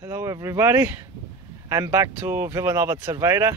Hello everybody, I'm back to Vila Nova de Cerveira.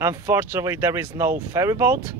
Unfortunately there is no ferry boat,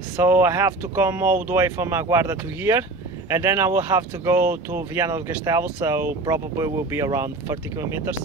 so I have to come all the way from A Guarda to here and then I will have to go to Viana do Castelo, so probably will be around 30 kilometers.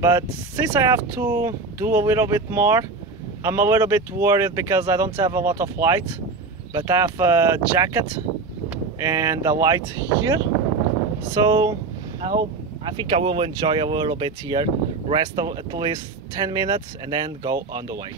But since I have to do a little bit more, I'm a little bit worried because I don't have a lot of light, but I have a jacket and a light here. So I hope I think I will enjoy a little bit here, rest at least 10 minutes and then go on the way.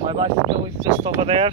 My bicycle is just over there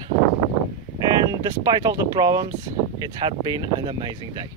and despite all the problems it had been an amazing day.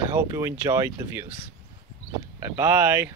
I hope you enjoyed the views. Bye bye!